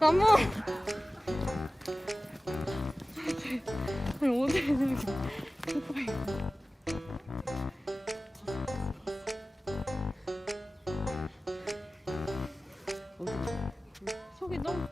나무. 아니 어디 있는 게? 속이 너무.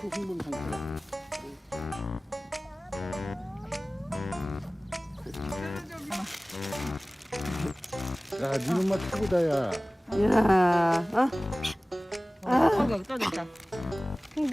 초흥문 상태라. 야, 니 엄마 최고다야. 야, 어? 아, 여기 떨어졌다. 뭐야?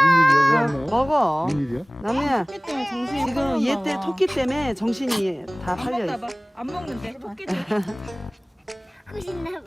웬일이야, 왜 엄마? 먹어. 웬일이야? 나무야, 토끼 때문에 정신이 지금 얘 때. 토끼 때문에 정신이 다 안 팔려 먹나 있어. 봐. 안 먹는데 토끼들. 하고 싶나 봐.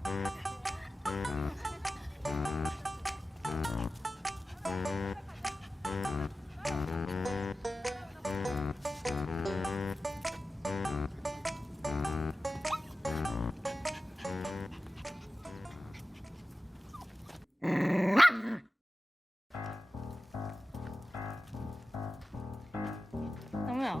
나무야.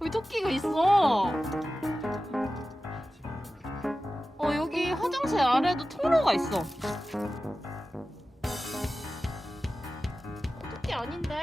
여기 토끼가 있어. 어 여기 화장실 아래도 통로가 있어. 어, 토끼 아닌데?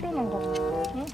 시원한가 봐. 응?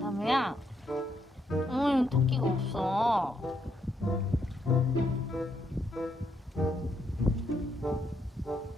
나무야, 오늘 토끼가 없어.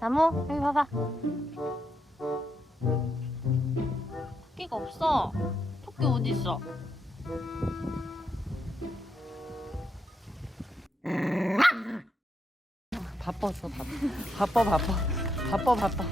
나무, 여기 봐봐. 토끼가 없어. 토끼 어디 있어? 바빴어, 바빠. 바빠, 바빠. 바빠, 바빠.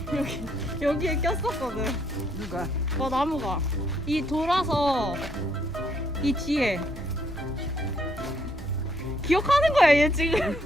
여기에 꼈었거든. 누가? 뭐 나무가 이 돌아서 이 뒤에 기억하는 거야 얘 지금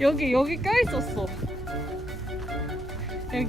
여기 여기 껴 있었어 여기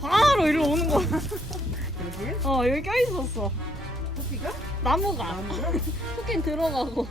바로 이리로 오는 거야 여기? 어 여기 껴 있었어. 토끼가? 나무가? 토끼는 들어가고